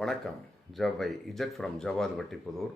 வணக்கம். ஜவை இஜட் ஃப்ரம் ஜவாதிபட்டிப்புதூர்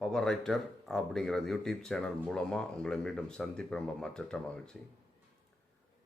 பவர் ரைட்டர் அப்படிங்கிறது யூடியூப் சேனல் மூலமாக உங்களை மீண்டும் சந்திப்பு ரொம்ப மற்றற்ற மகிழ்ச்சி.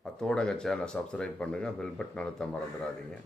அத்தோட எங்கள் சேனலை சப்ஸ்கிரைப் பண்ணுங்கள் பெல் பட்டன் அழுத்த மறந்துடாதீங்க.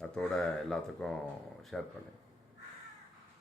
அத்தோட எல்லாத்துக்கும் ஷேர் பண்ணுங்கள்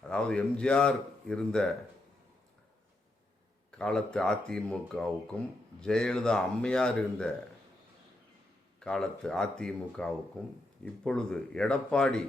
அதாவது எம்ஜிஆர் இருந்த காலத்து அதிமுகவுக்கும் ஜெயலலிதா அம்மையார் இருந்த காலத்து அதிமுகவுக்கும் இப்பொழுது எடப்பாடி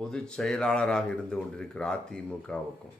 பொதுச் செயலாளராக இருந்து கொண்டிருக்கிற அதிமுகவுக்கும்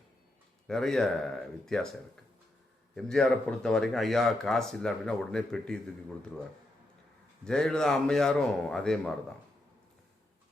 நிறைய வித்தியாசம் இருக்குது எம்ஜிஆரை பொறுத்த வரைக்கும் ஐயா காசு இல்லை அப்படின்னா உடனே பெட்டி தூக்கி கொடுத்துருவார். ஜெயலலிதா அம்மையாரும் அதே மாதிரி தான்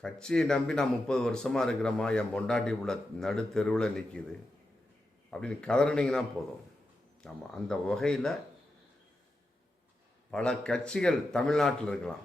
கட்சியை நம்பி நான் முப்பது வருஷமாக இருக்கிறோமா என் பொண்டாட்டி உள்ள நடு தெருவில் நிற்கிது அப்படின்னு கதறினீங்கன்னா போதும். ஆமாம் அந்த வகையில் பல கட்சிகள் தமிழ்நாட்டில் இருக்கலாம்.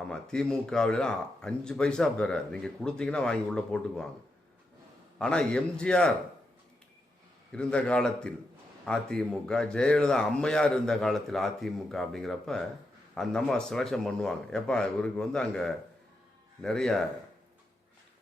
ஆமாம் திமுகவிலாம் அஞ்சு பைசா பெற நீங்கள் கொடுத்தீங்கன்னா வாங்கி உள்ளே போட்டுக்குவாங்க. ஆனால் எம்ஜிஆர் இருந்த காலத்தில் அதிமுக ஜெயலலிதா அம்மையார் இருந்த காலத்தில் அதிமுக அப்படிங்கிறப்ப அந்த அம்மா செலெக்ஷன் பண்ணுவாங்க. ஏப்பா இவருக்கு வந்து அங்கே நிறைய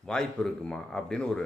வாய்ப்பு இருக்குமா அப்படின்னு ஒரு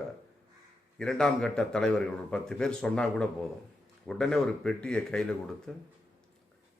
இரண்டாம் கட்ட தலைவர்கள் ஒரு பத்து பேர் சொன்னால் கூட போதும். உடனே ஒரு பெட்டியை கையில் கொடுத்து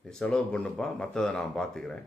நீ செலவு பண்ணுப்பா மற்றதை நான் பார்த்துக்கிறேன்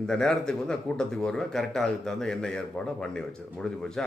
இந்த நேரத்துக்கு வந்து கூட்டத்துக்கு வருவேன். கரெக்டாக அதுக்கு தகுந்த என்ன ஏற்பாடோ பண்ணி வச்சது முடிஞ்சு போச்சா?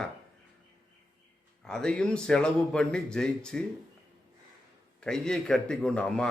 அதையும் செலவு பண்ணி ஜெயிச்சு கையை கட்டி கொண்டு அம்மா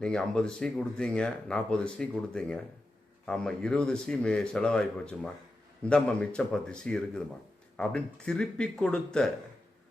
நீங்கள் ஐம்பது சீ கொடுத்தீங்க நாற்பது சீ கொடுத்தீங்க. ஆமாம் இருபது சீ மே செலவாகி போச்சுமா இந்தாம்மா மிச்சம் பத்து சீ இருக்குதுமா அப்படின்னு திருப்பி கொடுத்த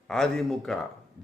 அதிமுக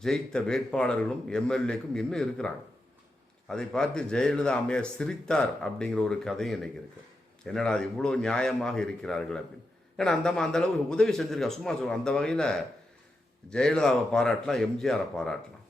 ஜெயித்த வேட்பாளர்களும் எம்எல்ஏக்கும் இன்னும் இருக்கிறாங்க. அதை பார்த்து ஜெயலலிதா அம்மையார் சிரித்தார் அப்படிங்கிற ஒரு கதையும் இன்றைக்கி இருக்குது என்னடா அது இவ்வளோ நியாயமாக இருக்கிறார்கள் அப்படின்னு. ஏன்னா அந்த அந்தளவு அந்த உதவி செஞ்சுருக்கா. சும்மா சொல்லுவோம் அந்த வகையில் ஜெயலலிதாவை பாராட்டலாம் எம்ஜிஆரை பாராட்டலாம்.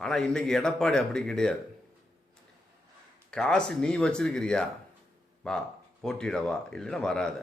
ஆனால் இன்றைக்கி எடப்பாடி அப்படி கிடையாது. காசு நீ வச்சிருக்கிறியா? வா போட்டியிடவா இல்லைன்னா வராத.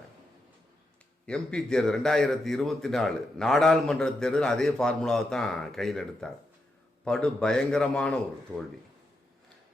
எம்பி தேர்தல் ரெண்டாயிரத்தி இருபத்தி நாலு நாடாளுமன்ற தேர்தல் அதே ஃபார்முலாவை தான் கையில் எடுத்தார். படு பயங்கரமான ஒரு தோல்வி.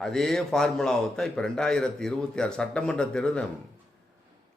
அதே ஃபார்முலாவை தான் இப்போ ரெண்டாயிரத்தி இருபத்தி ஆறு சட்டமன்ற தேர்தல்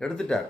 எடுத்துட்டார்.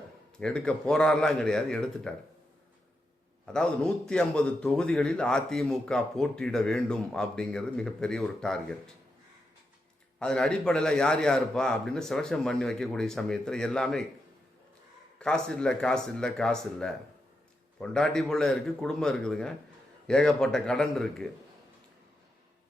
எடுக்க போகிறாரெலாம் கிடையாது எடுத்துட்டார். அதாவது நூற்றி ஐம்பது தொகுதிகளில் அதிமுக போட்டியிட வேண்டும் அப்படிங்கிறது மிகப்பெரிய ஒரு டார்கெட். அதன் அடிப்படையில் யார் யாருப்பா அப்படின்னு செலெக்ஷன் பண்ணி வைக்கக்கூடிய சமயத்தில் எல்லாமே காசு இல்லை காசு இல்லை காசு இல்லை. பொண்டாட்டி பிள்ளை இருக்குது குடும்பம் இருக்குதுங்க. ஏகப்பட்ட கடன் இருக்குது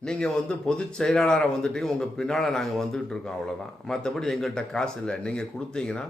நீங்கள் வந்து பொதுச் செயலாளராக வந்துட்டீங்க உங்கள் பின்னால் நாங்கள் வந்துக்கிட்டு இருக்கோம் அவ்வளோதான் மற்றபடி எங்கள்கிட்ட காசு இல்லை. நீங்கள் கொடுத்தீங்கன்னா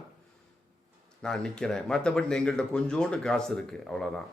நான் நிற்கிறேன் மற்றபடி எங்கள்கிட்ட கொஞ்சோண்டு காசு இருக்குது அவ்வளோதான்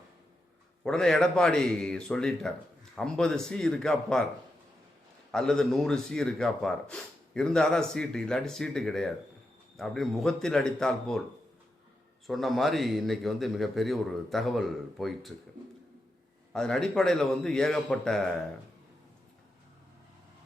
உடனே எடப்பாடி சொல்லிட்டார் ஐம்பது சி இருக்கா பார். அல்லது நூறு சி இருக்கா பார். இருந்தால் தான் சீட்டு இல்லாட்டி சீட்டு கிடையாது. அப்படின்னு முகத்தில் அடித்தால் போல் சொன்ன மாதிரி இன்னைக்கு வந்து மிகப்பெரிய ஒரு தகவல் போயிட்டுருக்கு அதன் அடிப்படையில் வந்து ஏகப்பட்ட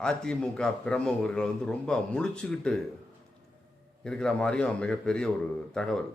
அதிமுக பிரமுகர்கள் வந்து ரொம்ப முழிச்சுக்கிட்டு இருக்கிற மாதிரியும் மிகப்பெரிய ஒரு தகவல்.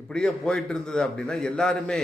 இப்படியே போயிட்டு இருந்தது அப்படின்னா எல்லாருமே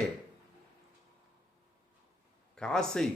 காசை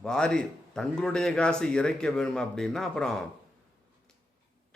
வாரி தங்களுடைய காசை இறைக்க வேணும் அப்படின்னா அப்புறம்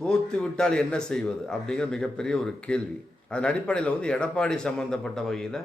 தோத்து விட்டால் என்ன செய்வது அப்படிங்கிற மிகப்பெரிய ஒரு கேள்வி. அதன் அடிப்படையில் வந்து எடப்பாடி சம்பந்தப்பட்ட வகையில்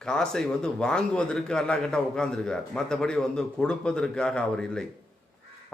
காசை வந்து வாங்குவதற்கு அல்லாக்கிட்ட உட்காந்துருக்கிறார் மற்றபடி வந்து கொடுப்பதற்காக அவர் இல்லை.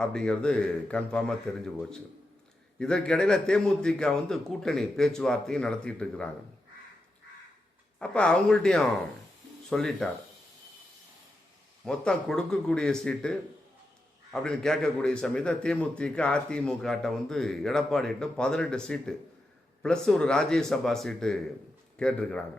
அப்படிங்கிறது கன்ஃபார்மாக தெரிஞ்சு போச்சு. இதற்கிடையில் தேமுதிக வந்து கூட்டணி பேச்சுவார்த்தையும் நடத்திட்டு இருக்கிறாங்க. அப்போ அவங்கள்ட்டையும் சொல்லிட்டார். மொத்தம் கொடுக்கக்கூடிய சீட்டு அப்படின்னு கேட்கக்கூடிய சமயத்தில் தேமுதிக அதிமுகட்ட வந்து எடப்பாடிட்டு பதினெட்டு சீட்டு ப்ளஸ் ஒரு ராஜ்யசபா சீட்டு கேட்டிருக்கிறாங்க.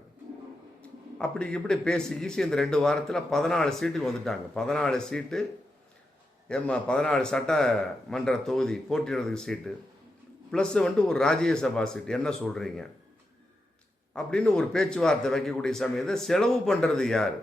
அப்படி இப்படி பேசி ஈஸி இந்த ரெண்டு வாரத்தில் பதினாலு சீட்டுக்கு வந்துட்டாங்க. பதினாலு சீட்டு ஏம்மா பதினாலு சட்டமன்ற தொகுதி போட்டியிடுறதுக்கு சீட்டு. ப்ளஸ் வந்துட்டு ஒரு ராஜ்யசபா சீட்டு. என்ன சொல்கிறீங்க அப்படின்னு ஒரு பேச்சுவார்த்தை வைக்கக்கூடிய சமயத்தை செலவு பண்ணுறது யார்?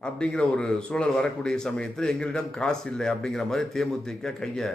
அப்படிங்கிற ஒரு சூழல் வரக்கூடிய சமயத்தில் எங்களிடம் காசு இல்லை அப்படிங்கிற மாதிரி தேமுதிக கையை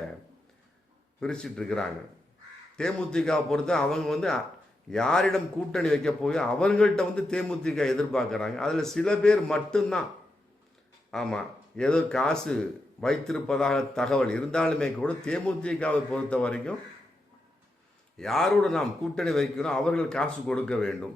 பிரிச்சுட்டு இருக்கிறாங்க. தேமுதிக பொறுத்த அவங்க வந்து யாரிடம் கூட்டணி வைக்க போய் அவங்கள்ட்ட வந்து தேமுதிக எதிர்பார்க்குறாங்க. அதில் சில பேர் மட்டும்தான். ஆமாம் ஏதோ காசு வைத்திருப்பதாக தகவல் இருந்தாலுமே கூட தேமுதிகவை பொறுத்த வரைக்கும் யாரோடு நாம் கூட்டணி வைக்கிறோம் அவர்கள் காசு கொடுக்க வேண்டும்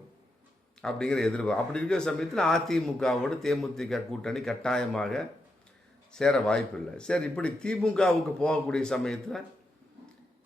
அப்படிங்கிற எதிர்ப்பு. அப்படி இருக்கிற சமயத்தில் அதிமுகவோடு தேமுதிக கூட்டணி கட்டாயமாக சேர வாய்ப்பில்லை. சரி இப்படி திமுகவுக்கு போகக்கூடிய சமயத்தில்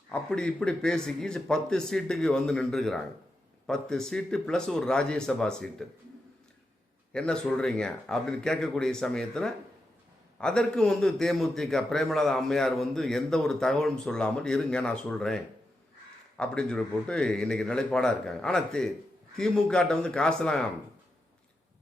அப்படி இப்படி பேசிக்கி பத்து சீட்டுக்கு வந்து நின்றுக்கிறாங்க. பத்து சீட்டு ப்ளஸ் ஒரு ராஜ்யசபா சீட்டு. என்ன சொல்கிறீங்க அப்படின்னு கேட்கக்கூடிய சமயத்தில் அதற்கும் வந்து தேமுதிக பிரேமலதா அம்மையார் வந்து எந்த ஒரு தகவலும் சொல்லாமல் இருங்க நான் சொல்கிறேன் அப்படின்னு சொல்லி போட்டு இன்றைக்கி நிலைப்பாடாக இருக்காங்க. ஆனால் தி திமுகட்ட வந்து காசுலாம்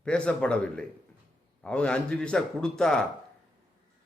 பேசப்படவில்லை. அவங்க அஞ்சு பைசா கொடுத்தா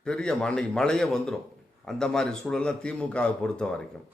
பெரிய அன்னைக்கு மழையே வந்துடும் அந்த மாதிரி சூழல்லாம் திமுகவை பொறுத்த வரைக்கும்.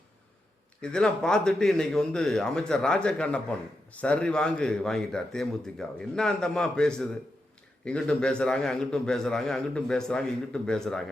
இதெல்லாம் பார்த்துட்டு இன்னைக்கு வந்து அமைச்சர் ராஜா கண்ணப்பன் சரி வாங்கு வாங்கிட்டார் தேமுதிக என்ன அந்தம்மா பேசுது? இங்கிட்டும் பேசுகிறாங்க அங்கிட்டும் பேசுகிறாங்க அங்கிட்டும் பேசுகிறாங்க இங்கிட்டும் பேசுகிறாங்க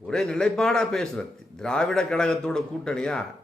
ஒரே நிலைப்பாடாக பேசுகிறது திராவிட கழகத்தோட கூட்டணியாக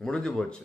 முடிஞ்சு போச்சு.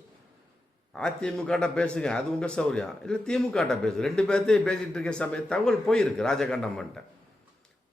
அதிமுகட்ட பேசுங்க அது உங்கள் சௌரியம். இல்லை திமுகட்ட பேசு. ரெண்டு பேர்த்தையும் பேசிகிட்டு இருக்க சமயம் தகவல் போயிருக்கு ராஜகண்டம்மன்ட்ட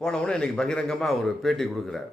போன உடனே இன்றைக்கி பகிரங்கமாக ஒரு பேட்டி கொடுக்குறாரு.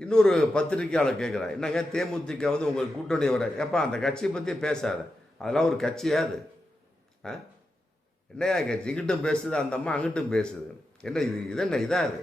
இன்னொரு பத்திரிகையாளர் கேட்குறாரு என்னங்க தேமுதிக வந்து உங்களுக்கு கூட்டணி வர ஏப்பா அந்த கட்சியை பற்றி பேசாத. அதெல்லாம் ஒரு கட்சியாது ஆ? என்னையா கேச்சு இங்கிட்டும் பேசுது அந்த அம்மா அங்கிட்டும் பேசுது. என்ன இது இது என்ன இதாக இது?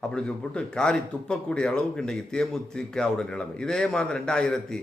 அப்படி சொல்லிட்டு காரி துப்பக்கூடிய அளவுக்கு இன்றைக்கி தேமுதிகவோட நிலைமை. இதே மாதிரி ரெண்டாயிரத்தி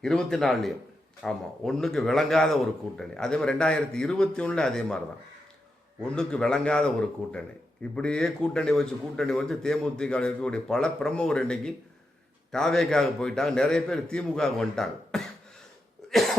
இருபத்தி நாலுலேயும் ஆமாம் ஒன்றுக்கு விளங்காத ஒரு கூட்டணி. அதே மாதிரி ரெண்டாயிரத்தி இருபத்தி ஒன்றில் அதே மாதிரி தான் ஒன்றுக்கு விளங்காத ஒரு கூட்டணி. இப்படியே கூட்டணி வச்சு கூட்டணி வச்சு தேமுதிக இருக்கக்கூடிய பல பிரமுகர் இன்னைக்கு தாவேக்காக போயிட்டாங்க. நிறைய பேர் திமுக வந்துட்டாங்க.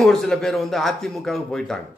ஒரு சில பேர் வந்து அதிமுகவுக்கு போயிட்டாங்க.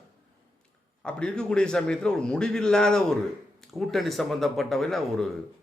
அப்படி இருக்கக்கூடிய சமயத்தில் ஒரு முடிவில்லாத ஒரு கூட்டணி சம்பந்தப்பட்டவையில் ஒரு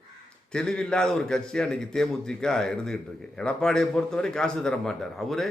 தெளிவில்லாத ஒரு கட்சியாக இன்றைக்கி தேமுதிக இருந்துக்கிட்டு இருக்கு. எடப்பாடியை பொறுத்தவரை காசு தர மாட்டார். அவரே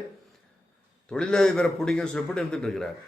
தொழிலதிபரை பிடிங்க சொல்லிட்டு இருந்துட்டு இருக்கிறார்.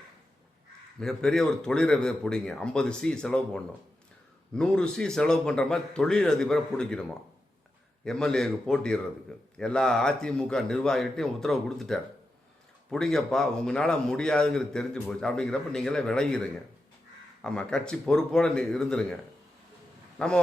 மிகப்பெரிய ஒரு தொழிலதிபரை பிடிங்க. ஐம்பது சி செலவு பண்ணோம் நூறு சி செலவு பண்ணுற மாதிரி தொழிலதிபரை பிடிக்கணுமா? எம்எல்ஏக்கு போட்டிடுறதுக்கு எல்லா அதிமுக நிர்வாகிகிட்டையும் உத்தரவு கொடுத்துட்டார். பிடிங்கப்பா உங்களால் முடியாதுங்கிறது தெரிஞ்சு போச்சு. அப்படிங்கிறப்ப நீங்களே விலகிடுங்க ஆமாம் கட்சி பொறுப்போடு நீ இருந்துருங்க. நம்ம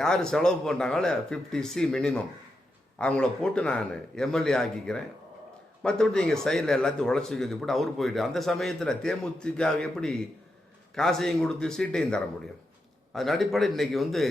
யார் செலவு பண்ணுறாங்களோ ஃபிஃப்டி சி மினிமம் அவங்கள போட்டு நான் எம்எல்ஏ ஆக்கிக்கிறேன். மற்றபடி நீங்கள் சைடில் எல்லாத்தையும் உழைச்சி வச்சு போட்டு அவர் போயிட்டு அந்த சமயத்தில் தேமுதிகாக எப்படி காசையும் கொடுத்து சீட்டையும் தர முடியும்? அதன் அடிப்படை இன்றைக்கி வந்து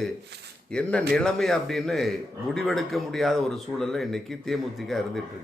என்ன நிலைமை அப்படின்னு முடிவெடுக்க முடியாத ஒரு சூழலில் இன்றைக்கி தேமுதிக இருந்துட்டு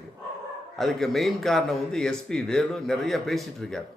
அதுக்கு மெயின் காரணம் வந்து எஸ்பி வேலு நிறைய பேசிகிட்டு இருக்கார்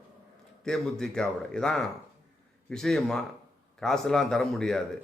தேமுதிகவோட இதான் விஷயமா காசெல்லாம் தர முடியாது.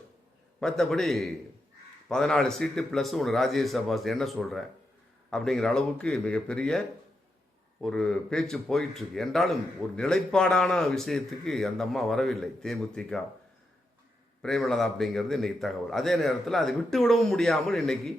மற்றபடி பதினாலு சீட்டு ப்ளஸ் ஒன்று ராஜ்யசபா என்ன சொல்கிறேன் அப்படிங்கிற அளவுக்கு மிகப்பெரிய ஒரு பேச்சு போயிட்டுருக்கு என்றாலும் ஒரு நிலைப்பாடான விஷயத்துக்கு அந்த அம்மா வரவில்லை. தேமுதிக பிரேமலதா அப்படிங்கிறது இன்றைக்கி தகவல். அதே நேரத்தில் அதை விட்டு விடவும் முடியாமல் இன்னைக்கு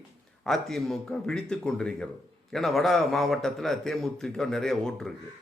அதிமுக விழித்து கொண்டிருக்கிறது. ஏன்னா வட மாவட்டத்தில் தேமுதிக நிறைய ஓட்டு இருக்குது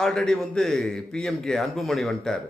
ஆல்ரெடி வந்து பிஎம்கே அன்புமணி வந்துட்டார்.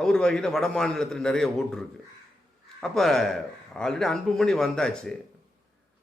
அவர் வகையில் வட மாநிலத்தில் நிறைய ஓட்டு இருக்குது அப்போ ஆல்ரெடி அன்புமணி வந்தாச்சு.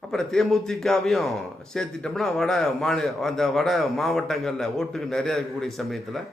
அப்புறம் தேமுதிகவையும் சேர்த்துட்டோம்னா வட மாநில அந்த வட மாவட்டங்களில் ஓட்டுக்கு நிறையா இருக்கக்கூடிய சமயத்தில்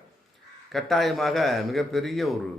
கட்டாயமாக மிகப்பெரிய ஒரு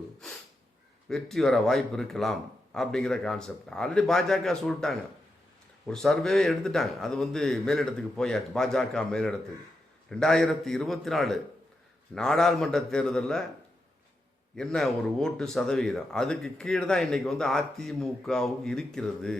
வெற்றி வர வாய்ப்பு இருக்கலாம் அப்படிங்கிற கான்செப்ட் ஆல்ரெடி பாஜக சொல்லிட்டாங்க. ஒரு சர்வேவே எடுத்துட்டாங்க. அது வந்து மேலிடத்துக்கு போயாச்சு. பாஜக மேலிடத்துக்கு. ரெண்டாயிரத்தி இருபத்தி நாலு நாடாளுமன்ற தேர்தலில் என்ன ஒரு ஓட்டு சதவீதம்? அதுக்கு கீழே தான் இன்றைக்கி வந்து அதிமுகவும் இருக்கிறது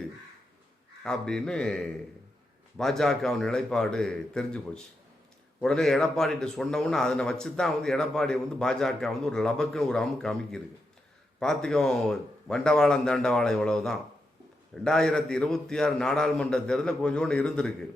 அப்படின்னு பாஜகவின் நிலைப்பாடு தெரிஞ்சு போச்சு. உடனே எடப்பாடிட்டு சொன்னவுன்னு அதனை வச்சு தான் வந்து எடப்பாடி வந்து பாஜக வந்து ஒரு லபக்கு ஒரு அமுக்கு அமுக்கியிருக்கு. பார்த்துக்கோ வண்டவாளம் தண்டவாளம் இவ்வளவு தான் ரெண்டாயிரத்தி இருபத்தி ஆறு நாடாளுமன்ற தேர்தலில் கொஞ்சோண்டு இருந்திருக்கு.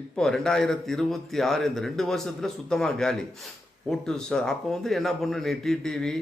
இப்போ ரெண்டாயிரத்தி இருபத்தி ஆறு இந்த ரெண்டு வருஷத்தில் சுத்தமாக காலி. ஓட்டு ச அப்போ வந்து என்ன பண்ணு நீ டிடிவி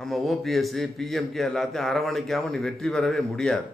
நம்ம ஓபிஎஸ்சி பிஎம்கே எல்லாத்தையும் அரவணைக்காமல் நீ வெற்றி பெறவே முடியாது.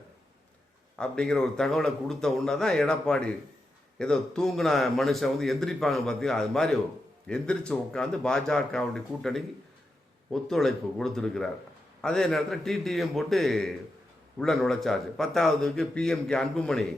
அப்படிங்கிற ஒரு தகவலை கொடுத்த உடனே தான் எடப்பாடி ஏதோ தூங்கின மனுஷன் வந்து எந்திரிப்பாங்க பார்த்தீங்கன்னா அது மாதிரி எந்திரிச்சு உட்காந்து பாஜகவுடைய கூட்டணிக்கு ஒத்துழைப்பு கொடுத்துருக்கிறார். அதே நேரத்தில் டிடிவியும் போட்டு உள்ளே நுழைச்சாச்சு. பத்தாவதுக்கு பிஎம்கே அன்புமணி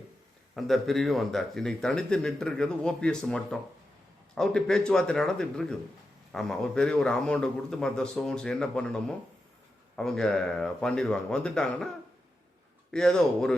அந்த பிரிவும் வந்தாச்சு. இன்றைக்கி தனித்து நின்றுருக்கிறது ஓபிஎஸ் மட்டும். அவர்கிட்ட பேச்சுவார்த்தை நடந்துகிட்டு இருக்குது ஆமாம் ஒரு பெரிய ஒரு அமௌண்ட்டை கொடுத்து மற்ற ஸ்டோன்ஸ் என்ன பண்ணணுமோ அவங்க பண்ணிடுவாங்க. வந்துட்டாங்கன்னா ஏதோ ஒரு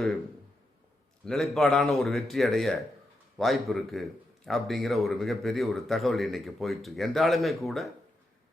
நிலைப்பாடான ஒரு வெற்றி அடைய வாய்ப்பு இருக்குது அப்படிங்கிற ஒரு மிகப்பெரிய ஒரு தகவல் இன்றைக்கி போயிட்டுருக்கு. என்றாலுமே கூட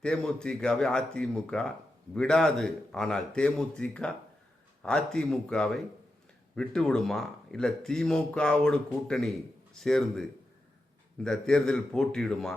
தேமுதிகவை அதிமுக விடாது. ஆனால் தேமுதிக அதிமுகவை விட்டு விடுமா இல்லை திமுகவோடு கூட்டணி சேர்ந்து இந்த தேர்தலில் போட்டியிடுமா?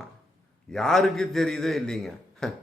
யாருக்கு தெரியுதோ இல்லைங்க.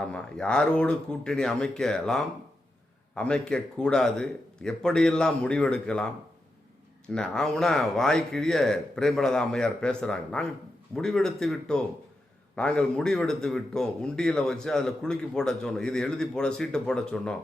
ஆமாம் யாரோடு கூட்டணி அமைக்கலாம் அமைக்கக்கூடாது எப்படியெல்லாம் முடிவெடுக்கலாம்? என்ன ஆகுனா வாய்க்கிழிய பிரேமலதா அம்மையார் பேசுகிறாங்க நாங்கள் முடிவெடுத்து விட்டோம். நாங்கள் முடிவெடுத்து விட்டோம். உண்டியில் வச்சு அதில் குலுக்கி போட சொன்னோம். இது எழுதி போட சீட்டு போட சொன்னோம்.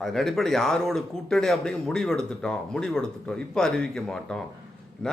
அதன் அடிப்படையில் யாரோட கூட்டணி அப்படிங்க முடிவெடுத்துட்டோம் முடிவெடுத்துட்டோம். இப்போ அறிவிக்க மாட்டோம். என்ன?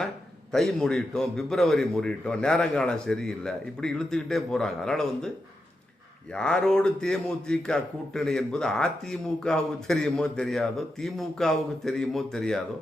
தை முடிவிட்டோம் பிப்ரவரி முடிவிட்டோம் நேரங்காலம் சரியில்லை. இப்படி இழுத்துக்கிட்டே போகிறாங்க அதனால் வந்து யாரோடு தேமுதிக கூட்டணி என்பது அதிமுகவுக்கு தெரியுமோ தெரியாதோ திமுகவுக்கு தெரியுமோ தெரியாதோ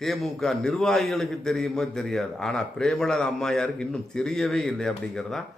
தேமுக நிர்வாகிகளுக்கு தெரியுமோ தெரியாது. ஆனால் பிரேமலதா அம்மையாருக்கு இன்னும் தெரியவே இல்லை அப்படிங்கிறதான்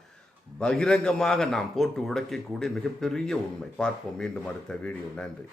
பகிரங்கமாக நாம் போட்டு உடைக்கக்கூடிய மிகப்பெரிய உண்மை. பார்ப்போம் மீண்டும் அடுத்த வீடியோ நன்றி.